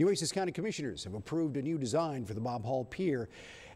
Nueces County Commissioners have approved a new design for the Bob Hall Pier.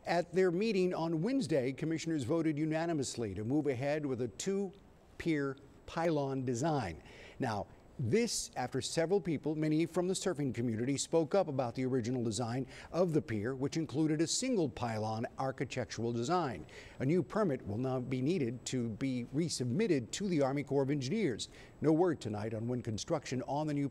At their meeting on Wednesday, commissioners voted unanimously to move ahead with a two pier pylon design. Now, this after several people, many from the surfing community, spoke up about the original design of the pier, which included a single pylon architectural design. A new permit will now be needed to be resubmitted to the Army Corps of Engineers. No word tonight on when construction on the new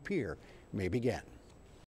pier may begin.